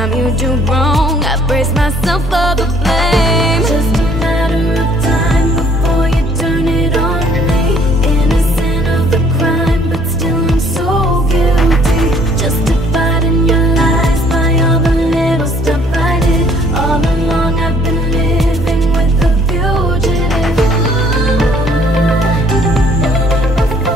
time you do wrong, I brace myself up a blame.